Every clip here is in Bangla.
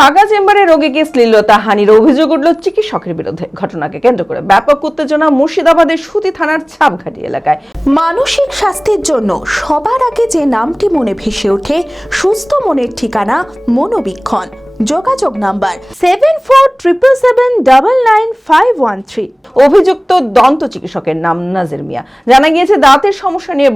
ফাঁকা চেম্বারে রোগীকে শ্লীলতা হানির অভিযোগ উঠল চিকিৎসকের বিরুদ্ধে। ঘটনাকে কেন্দ্র করে ব্যাপক উত্তেজনা মুর্শিদাবাদের সুতি থানার ছাপঘাটি এলাকায়। মানসিক স্বাস্থ্যের জন্য সবার আগে যে নামটি মনে ভেসে ওঠে, সুস্থ মনের ঠিকানা মনোবীক্ষণ। যোগাযোগ number seven four triple seven double nine five one three অভিযুক্ত দন্ত চিকিৎসকের নাম নাজির মিয়া। জানা গিয়েছে দাঁতের সমস্যা নিয়ে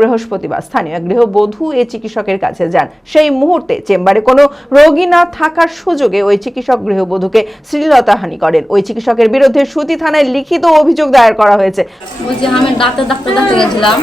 বৃহস্পতিবার স্থানীয় এক গৃহবধূ এই চিকিৎসকের কাছে যান। সেই মুহূর্তে চেম্বারে কোনো রোগী না থাকার সুযোগে ওই চিকিৎসক গৃহবধূকে শ্লীলতাহানি করেন। ওই চিকিৎসকের বিরুদ্ধে সুতি থানায় লিখিত অভিযোগ দায়ের করা হয়েছে। বলছি আমি দাঁতের ডাক্তার দেখাতে গেছিলাম।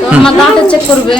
তো আমার দাঁতে চেক করবে।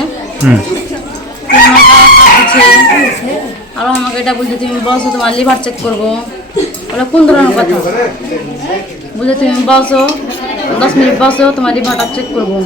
তো আমার দাঁত দিচ্ছে আরও আমাকে এটা বলছে তুমি বসো তোমার লিভার চেক করবো বলে কোন ধরনের কথা বলছে তুমি বসো দশ মিনিট বসো তোমার লিভারটা চেক করবো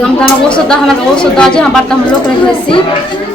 हम तो हमें औषध दा हमें औषध दा जे हम बात हम लोग रहे सी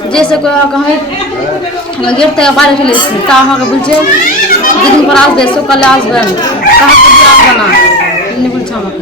जैसे कोई कहीं हम गेट থেকে বাইরে চলে এসেছি তা আমাকে বলছে দুদিন পর আসবে সকালে আসবেন কাহাকে দিয়ে আসবে না এমনি বলছে আমাকে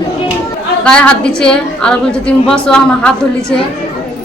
গায়ে হাত দিচ্ছে আর বলছে তুমি বসো আমার হাত ধরলিছে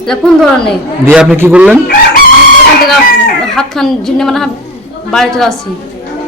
এটা কোন ধরনের? দিয়ে আপনি কি করলেন? হাত খান জন্য মানে বাড়ি চলে আসছি।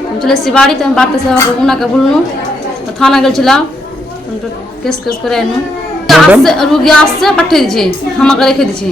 আমি চলে এসেছি বাড়িতে আমি বাড়িতে এসে ওনাকে বললু থানা গেছিলাম কেস কেস করে এনু আসছে রুগী আসছে পাঠিয়ে দিচ্ছে আমাকে রেখে দিচ্ছে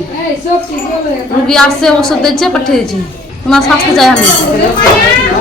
রুগী আসছে ওষুধ দিচ্ছে পাঠিয়ে দিচ্ছে ওনার শাস্তি চাই আমি।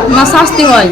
ওনার শাস্তি হয়।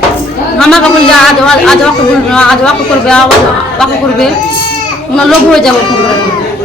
আমাকে বললে আজ আজ- ওকে বলবে আজ ওকে করবে আজ ওকে করবে। ওনার লোভ হয়ে যাবে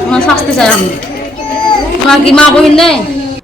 ওনার শাস্তি চাই আমি ওনার কি মা বহিন নেই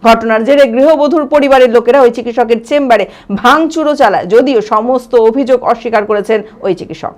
ঘটনার জেরে গৃহবধূর পরিবারের লোকেরা ওই চিকিৎসকের চেম্বারে ভাঙচুরও চালায় যদিও সমস্ত অভিযোগ অস্বীকার করেছেন ওই চিকিৎসক।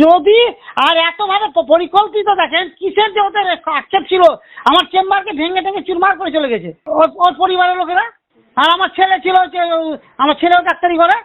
যদি আর এতভাবে প- পরিকল্পিত দেখেন কিসের যে ওদের আক্ষেপ ছিল আমার চেম্বারকে ভেঙে ভেঙে চুরমার করে চলে গেছে। ওর ওর পরিবারের লোকেরা। আর আমার ছেলে ছিল আমার ছেলেও ডাক্তারি করে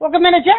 ওকে মেনেছে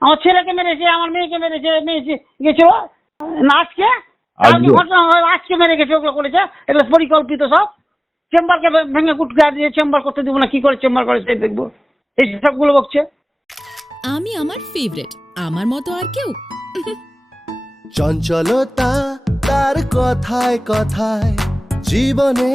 আমার ছেলেকে মেরেছে আমার মেয়েকে মেরেছে মেয়েছে গেছিল না আজকে আজকে মেরে গেছে ওগুলো করেছে এগুলো পরিকল্পিত সব। চেম্বারকে ভেঙে কুটকা দিয়ে চেম্বার করতে দেবো না কি করে চেম্বার করে সেই দেখব। এই সবগুলো বকছে। আমি আমার ফেভারিট আমার মতো আর কেউ। চঞ্চলতা তার কথায় কথায় জীবনে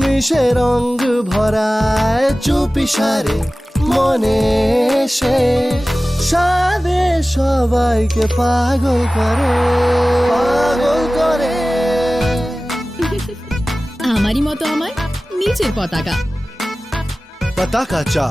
মিশে রঙ ভরায় চুপি সারে মনে সে। সাদে সবাইকে পাগল করে। लीजिए पताका पताका चा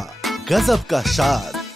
गजब का शाद